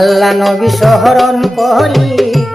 আল্লাহ নবী শহরণ করি,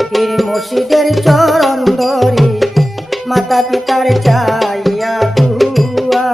পীর মুর্শিদের চরণ ধরি, মাতা পিতার চাইয়া দুয়া।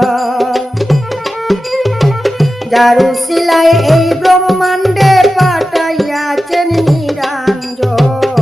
যারু সিলাই এই ব্রহ্মাণ্ডে পাঠাইয়াছেন নিরঞ্জন।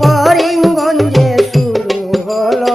করিমগঞ্জে শুরু হলো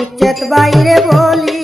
উচ্চেত বাইরে বলিব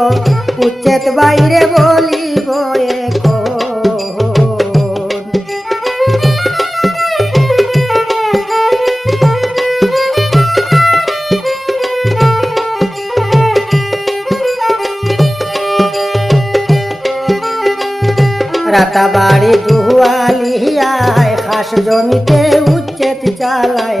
রাতাবাড়ি দুয়ালিয়ায় খাস জমিতে উচ্ছেদ চালায়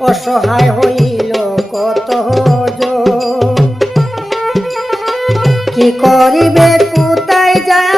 অসহায় হইল কত। কি করিবে কোথায় যাবে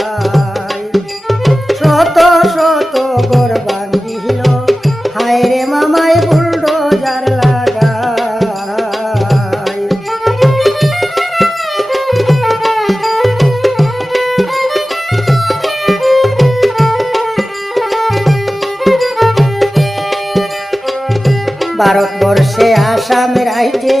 ভারতবর্ষে আসাম রাইজে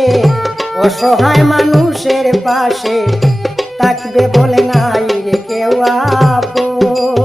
অসহায় মানুষের পাশে থাকবে বলে নাই রে কেউ আপন।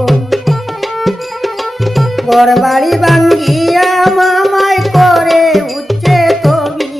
গড়বাড়ি ভাঙ্গিয়া মামায় করে উচ্চে তবি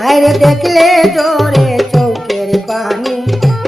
হায়রে দেখলে জোরে চৌকের পানি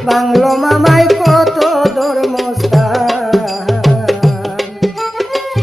বাংলো মামায় কত ধর্মস্থান।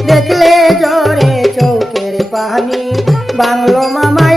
দেখলে জোরে চৌকের পানি বাংলো মামায়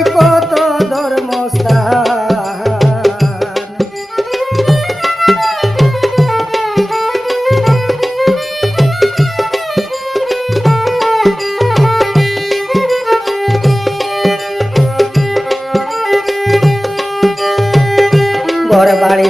ঘর বাড়ি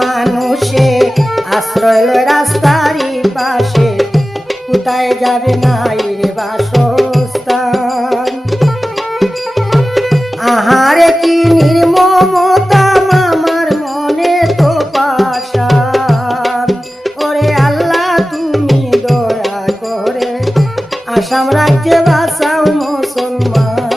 মানুষে, আশ্রয় লয় পাশে। কোথায় যাবে নাই রে বাসস্থান? আহারে কি নির্মমতা ওরে আল্লাহ, তুমি দয়া করে আসাম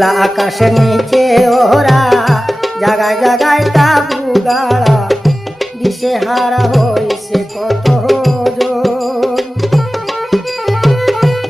খোলা আকাশের নিচে ওরা জাগায় জাগায় তাবু গাড়া, দিশে হারা হইছে কত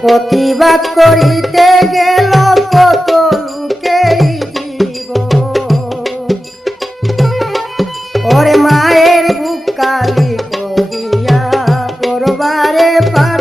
প্রতিবাদ করিতে গেল কত লোকেই জীবন। ওরে মায়ের বুক কালি করিয়া পরবারে পাঠাইল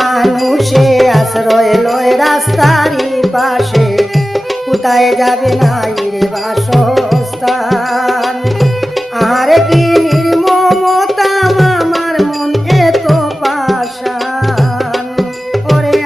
মানুষে, আশ্রয় লয় রাস্তারই পাশে। কোথায় যাবে নাই রে বাসস্থান? আহারে কি মন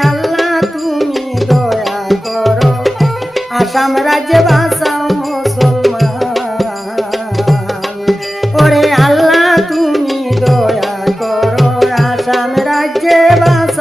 আল্লাহ, তুমি দয়া করো, আসাম আল্লাহ, তুমি দয়া করো, আসাম রাজ্যে বাসাও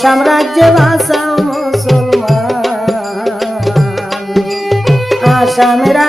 আসাম রাজ্যে বাসাও মুসলমান। আসাম রাজ্যে